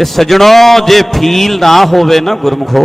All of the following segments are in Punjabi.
ਤੇ ਸਜਣੋ, ਜੇ ਫੀਲ ਨਾ ਹੋਵੇ ਨਾ ਗੁਰਮਖੋ,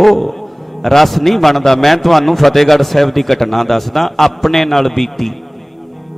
ਰਸ ਨਹੀਂ ਬਣਦਾ। ਮੈਂ ਤੁਹਾਨੂੰ ਫਤਿਹਗੜ੍ਹ ਸਾਹਿਬ ਦੀ ਘਟਨਾ ਦੱਸਦਾ, ਆਪਣੇ ਨਾਲ ਬੀਤੀ।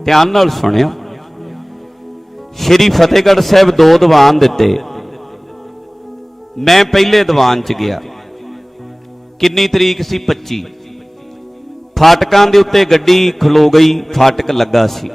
ਧਿਆਨ ਨਾਲ ਸੁਣਿਓ। ਸ਼੍ਰੀ ਫਤਿਹਗੜ੍ਹ ਸਾਹਿਬ ਦੋ ਦੀਵਾਨ ਦਿੱਤੇ। ਮੈਂ ਪਹਿਲੇ ਦੀਵਾਨ 'ਚ ਗਿਆ। ਕਿੰਨੀ ਤਰੀਕ ਸੀ? 25 ਫਾਟਕਾਂ ਦੇ ਉੱਤੇ ਗੱਡੀ ਖਲੋ ਗਈ, ਫਾਟਕ ਲੱਗਾ ਸੀ।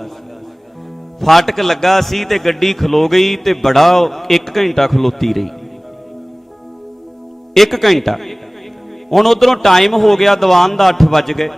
ਫਾਟਕ ਲੱਗਾ ਸੀ ਤੇ ਗੱਡੀ ਖਲੋ ਗਈ ਤੇ ਬੜਾ 1 ਘੰਟਾ ਖਲੋਤੀ ਰਹੀ। 1 ਘੰਟਾ। ਹੁਣ ਉਧਰੋਂ ਟਾਈਮ ਹੋ ਗਿਆ, ਦੀਵਾਨ ਦਾ 8 ਵੱਜ ਗਏ।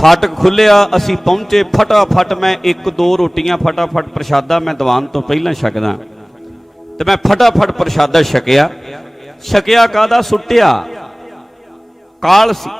ਫਾਟਕ ਖੁੱਲਿਆ ਅਸੀਂ ਪਹੁੰਚੇ, ਫਟਾਫਟ ਮੈਂ ਇੱਕ ਦੋ ਰੋਟੀਆਂ, ਫਟਾਫਟ ਪ੍ਰਸ਼ਾਦਾ ਮੈਂ ਦੀਵਾਨ ਤੋਂ ਪਹਿਲਾਂ ਛਕਦਾ। ਤੇ ਮੈਂ ਫਟਾਫਟ ਪ੍ਰਸ਼ਾਦਾ ਛਕਿਆ। ਛਕਿਆ ਕਾਦਾ ਸੁੱਟਿਆ। ਕਾਲ ਸੀ।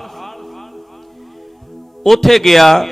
ਉੱਥੇ ਗਿਆ।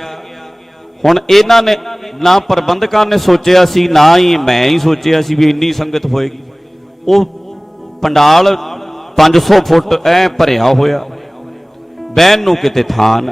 ਹੁਣ ਇਹਨਾਂ ਨੇ ਨਾ ਪ੍ਰਬੰਧਕਾਂ ਨੇ ਸੋਚਿਆ ਸੀ, ਨਾ ਹੀ ਮੈਂ ਹੀ ਸੋਚਿਆ ਸੀ ਵੀ ਇੰਨੀ ਸੰਗਤ ਹੋਏਗੀ। ਉਹ ਪੰਡਾਲ 500 ਫੁੱਟ ਐ ਭਰਿਆ ਹੋਇਆ, ਬਹਿਣ ਨੂੰ ਕਿਤੇ ਥਾਂ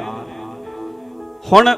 ਹੁਣ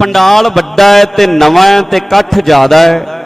ਪੰਡਾਲ ਵੱਡਾ ਹੈ ਤੇ ਨਵਾਂ ਹੈ ਤੇ ਇਕੱਠ ਜ਼ਿਆਦਾ ਹੈ।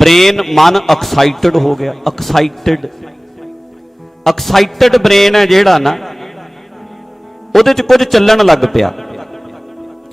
ਬ੍ਰੇਨ ਮਨ ਐਕਸਾਈਟਡ ਹੋ ਗਿਆ ਐਕਸਾਈਟਡ ਐਕਸਾਈਟਡ ਬ੍ਰੇਨ ਹੈ ਜਿਹੜਾ ਨਾ, ਉਹਦੇ 'ਚ ਕੁਝ ਚੱਲਣ ਲੱਗ ਪਿਆ।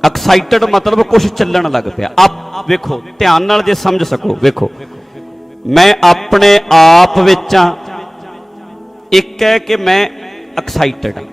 ਐਕਸਾਈਟਡ ਮਤਲਬ ਕੁਝ ਚੱਲਣ ਲੱਗ ਪਿਆ। ਆਪ ਵੇਖੋ, ਧਿਆਨ ਨਾਲ ਜੇ ਸਮਝ ਸਕੋ, ਵੇਖੋ। ਮੈਂ ਆਪਣੇ ਆਪ ਵਿੱਚ ਆ ਇੱਕ ਹੈ ਕਿ ਮੈਂ ਐਕਸਾਈਟਡ ਹਾਂ।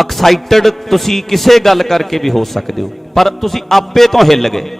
ਐਕਸਾਈਟਡ ਤੁਸੀਂ ਕਿਸੇ ਗੱਲ ਕਰਕੇ ਵੀ ਹੋ ਸਕਦੇ ਹੋ, ਪਰ ਤੁਸੀਂ ਆਪੇ ਤੋਂ ਹਿੱਲ ਗਏ।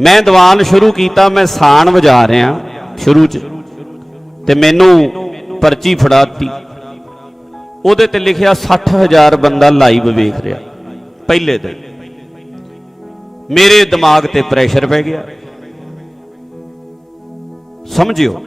ਮੈਂ ਦੀਵਾਨ ਸ਼ੁਰੂ ਕੀਤਾ, ਮੈਂ ਸਾਨ ਵਜਾ ਰਿਹਾ ਸ਼ੁਰੂ ਚ, ਤੇ ਮੈਨੂੰ ਪਰਚੀ ਫੜਾਤੀ। ਉਹਦੇ ਤੇ ਲਿਖਿਆ 60000 ਬੰਦਾ ਲਾਈਵ ਵੇਖ ਰਿਹਾ, ਪਹਿਲੇ ਦਿਨ। ਮੇਰੇ ਦਿਮਾਗ ਤੇ ਪ੍ਰੈਸ਼ਰ ਪੈ ਗਿਆ। ਸਮਝਿਓ।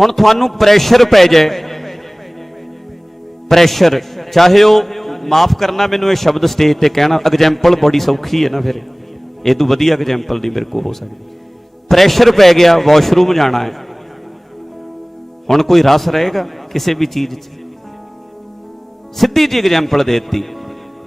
ਹੁਣ ਤੁਹਾਨੂੰ ਪ੍ਰੈਸ਼ਰ ਪੈ ਜਾਏ। ਪ੍ਰੈਸ਼ਰ ਚਾਹੇ ਉਹ ਮਾਫ ਕਰਨਾ ਮੈਨੂੰ ਇਹ ਸ਼ਬਦ ਸਟੇਜ ਤੇ ਕਹਿਣਾ ਐਗਜ਼ਾਮਪਲ ਬੜੀ ਸੌਖੀ ਹੈ ਨਾ ਫਿਰ। ਇਹ ਤੋਂ ਵਧੀਆ ਐਗਜ਼ਾਮਪਲ ਨਹੀਂ ਮੇਰੇ ਕੋਲ ਹੋ ਸਕਦੀ। ਪ੍ਰੈਸ਼ਰ ਪੈ ਗਿਆ ਵਾਸ਼ਰੂਮ ਜਾਣਾ ਹੈ। ਹੁਣ ਕੋਈ ਰਸ ਰਹੇਗਾ ਕਿਸੇ ਵੀ ਚੀਜ਼ 'ਚ? ਸਿੱਧੀ ਜੀ ਐਗਜ਼ਾਮਪਲ ਦੇ ਦਿੱਤੀ।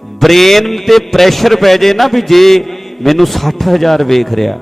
ਬ੍ਰੇਨ ਤੇ ਪ੍ਰੈਸ਼ਰ ਪੈ ਜੇ ਨਾ ਵੀ ਜੇ ਮੈਨੂੰ 60000 ਵੇਖ ਰਿਹਾ।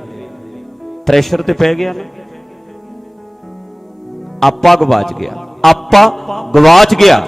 ਪ੍ਰੈਸ਼ਰ ਤੇ ਪੈ ਗਿਆ ਨਾ। ਆਪਾ ਗਵਾਚ ਗਿਆ। ਆਪਾ ਗਵਾਚ ਗਿਆ।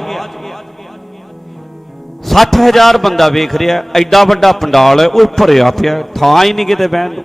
60000 ਬੰਦਾ ਵੇਖ ਰਿਹਾ, ਐਡਾ ਵੱਡਾ ਪੰਡਾਲ ਹੈ, ਉਹ ਭਰਿਆ ਪਿਆ, ਥਾਂ ਹੀ ਨਹੀਂ ਕਿਤੇ ਬਹਿਣ ਨੂੰ।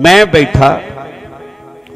ਮੈਂ ਬੈਠਾ,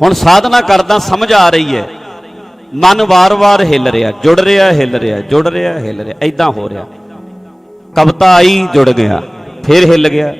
ਹੁਣ ਸਾਧਨਾ ਕਰਦਾ, ਸਮਝ ਆ ਰਹੀ ਹੈ। ਮਨ ਵਾਰ-ਵਾਰ ਹਿੱਲ ਰਿਹਾ, ਜੁੜ ਰਿਹਾ, ਹਿੱਲ ਰਿਹਾ, ਜੁੜ ਰਿਹਾ, ਹਿੱਲ ਰਿਹਾ ਐਦਾਂ ਹੋ ਰਿਹਾ। ਕਵਤਾ ਆਈ, ਜੁੜ ਗਿਆ, ਫਿਰ ਹਿੱਲ ਗਿਆ।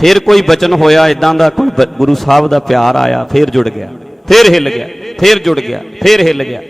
ਫਿਰ ਕੋਈ ਬਚਨ ਹੋਇਆ ਇਦਾਂ ਦਾ ਕੋਈ ਗੁਰੂ ਸਾਹਿਬ ਦਾ ਪਿਆਰ ਆਇਆ, ਫਿਰ ਜੁੜ ਗਿਆ। ਫਿਰ ਹਿੱਲ ਗਿਆ, ਫਿਰ ਜੁੜ ਗਿਆ, ਫਿਰ ਹਿੱਲ ਗਿਆ।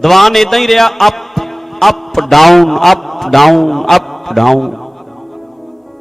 ਦੀਵਾਨ ਇਦਾਂ ਹੀ ਰਿਹਾ up up down up down up down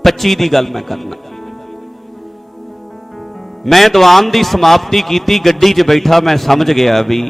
25 ਦੀ ਗੱਲ ਮੈਂ ਕਰਨਾ। ਮੈਂ ਦੀਵਾਨ ਦੀ ਸਮਾਪਤੀ ਕੀਤੀ, ਗੱਡੀ 'ਚ ਬੈਠਾ ਮੈਂ ਸਮਝ ਗਿਆ ਵੀ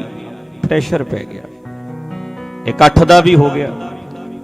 ਪ੍ਰੈਸ਼ਰ ਪੈ ਗਿਆ। ਇਕੱਠ ਦਾ ਵੀ ਹੋ ਗਿਆ।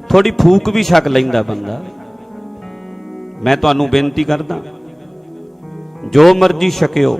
ਥੋੜੀ ਫੂਕ ਵੀ ਛਕ ਲੈਂਦਾ ਬੰਦਾ। ਮੈਂ ਤੁਹਾਨੂੰ ਬੇਨਤੀ ਕਰਦਾ, ਜੋ ਮਰਜ਼ੀ ਛਕਿਓ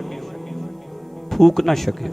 ਫੂਕ ਨਾ ਛਕਿਓ।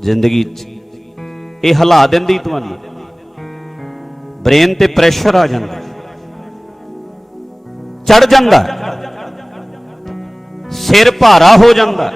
ਜ਼ਿੰਦਗੀ 'ਚ ਇਹ ਹਲਾ ਦਿੰਦੀ ਤੁਹਾਨੂੰ। ਬ੍ਰੇਨ ਤੇ ਪ੍ਰੈਸ਼ਰ ਆ ਜਾਂਦਾ। ਚੜ ਜਾਂਦਾ। ਸਿਰ ਭਾਰਾ ਹੋ ਜਾਂਦਾ।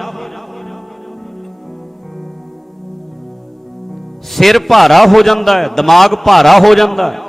ਸਿਰ ਭਾਰਾ ਹੋ ਜਾਂਦਾ ਹੈ, ਦਿਮਾਗ ਭਾਰਾ ਹੋ ਜਾਂਦਾ ਹੈ।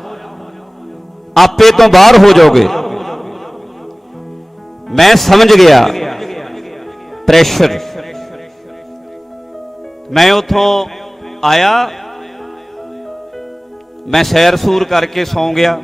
ਆਪੇ ਤੋਂ ਬਾਹਰ ਹੋ ਜਾਓਗੇ। ਮੈਂ ਸਮਝ ਗਿਆ। ਪ੍ਰੈਸ਼ਰ। ਮੈਂ ਉਥੋਂ ਆਇਆ। ਮੈਂ ਸੈਰ ਸੂਰ ਕਰਕੇ ਸੌਂ ਗਿਆ।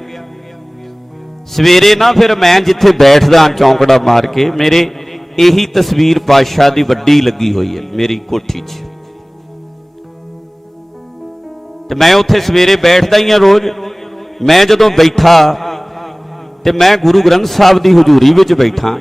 ਸਵੇਰੇ ਨਾ ਫਿਰ ਮੈਂ ਜਿੱਥੇ ਬੈਠਦਾ ਚੌਂਕੜਾ ਮਾਰ ਕੇ, ਮੇਰੇ ਇਹੀ ਤਸਵੀਰ ਪਾਤਸ਼ਾਹ ਦੀ ਵੱਡੀ ਲੱਗੀ ਹੋਈ ਹੈ ਮੇਰੀ ਕੋਠੀ 'ਚ। ਤੇ ਮੈਂ ਉੱਥੇ ਸਵੇਰੇ ਬੈਠਦਾ ਹੀ ਆ ਰੋਜ਼। ਮੈਂ ਜਦੋਂ ਬੈਠਾ, ਤੇ ਮੈਂ ਗੁਰੂ ਗ੍ਰੰਥ ਸਾਹਿਬ ਦੀ ਹਜ਼ੂਰੀ ਵਿੱਚ ਬੈਠਾ।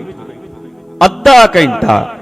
ਅੱਧਾ ਘੰਟਾ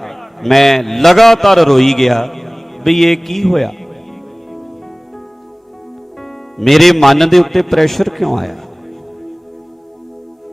ਮੈਂ ਲਗਾਤਾਰ ਰੋਈ ਗਿਆ ਵੀ ਇਹ ਕੀ ਹੋਇਆ? ਮੇਰੇ ਮਨ ਦੇ ਉੱਤੇ ਪ੍ਰੈਸ਼ਰ ਕਿਉਂ ਆਇਆ?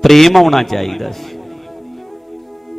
ਪ੍ਰੇਮ ਆਉਣਾ ਚਾਹੀਦਾ ਸੀ।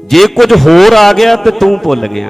ਜੇ ਕੁਝ ਹੋਰ ਆ ਗਿਆ ਤੇ ਤੂੰ ਭੁੱਲ ਗਿਆ।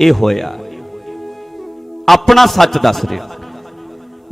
ਇਹ ਹੋਇਆ। ਆਪਣਾ ਸੱਚ ਦੱਸ ਰਿਹਾ।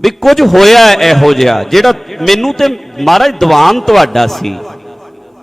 ਵੀ ਕੁਝ ਹੋਇਆ ਇਹੋ ਜਿਹਾ ਜਿਹੜਾ ਮੈਨੂੰ ਤੇ ਮਹਾਰਾਜ ਦੀਵਾਨ ਤੁਹਾਡਾ ਸੀ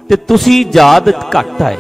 ਤੇ ਤੁਸੀਂ ਯਾਦ ਘੱਟ ਆਏ।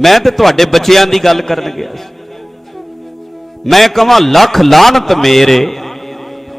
ਮੈਂ ਤੇ ਤੁਹਾਡੇ ਬੱਚਿਆਂ ਦੀ ਗੱਲ ਕਰਨ ਗਿਆ ਸੀ। ਮੈਂ ਕਹਾਂ, ਲੱਖ ਲਾਹਨਤ ਮੇਰੇ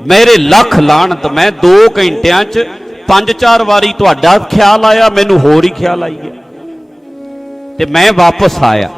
ਮੇਰੇ ਲੱਖ ਲਾਹਨਤ, ਮੈਂ 2 ਘੰਟਿਆਂ 'ਚ ਪੰਜ ਚਾਰ ਵਾਰੀ ਤੁਹਾਡਾ ਖਿਆਲ ਆਇਆ, ਮੈਨੂੰ ਹੋਰ ਹੀ ਖਿਆਲ ਆਈ ਗਿਆ। ਤੇ ਮੈਂ ਵਾਪਸ ਆਇਆ।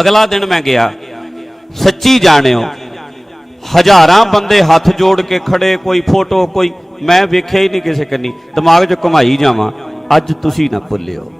ਅਗਲਾ ਦਿਨ ਮੈਂ ਗਿਆ। ਸੱਚੀ ਜਾਣਿਓ, ਹਜ਼ਾਰਾਂ ਬੰਦੇ ਹੱਥ ਜੋੜ ਕੇ ਖੜੇ, ਕੋਈ ਫੋਟੋ, ਕੋਈ, ਮੈਂ ਵੇਖਿਆ ਹੀ ਨਹੀਂ ਕਿਸੇ ਕੰਨੀ। ਦਿਮਾਗ 'ਚ ਘੁਮਾਈ ਜਾਵਾਂ, ਅੱਜ ਤੁਸੀਂ ਨਾ ਭੁੱਲਿਓ।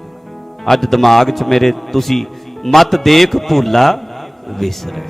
ਅੱਜ ਦਿਮਾਗ 'ਚ ਮੇਰੇ ਤੁਸੀਂ ਮਤ ਦੇਖ ਭੁੱਲਾ ਵਿਸਰੇ।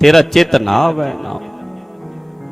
ਤੇਰਾ ਚਿਤ ਨਾ ਆਵੇ ਨਾ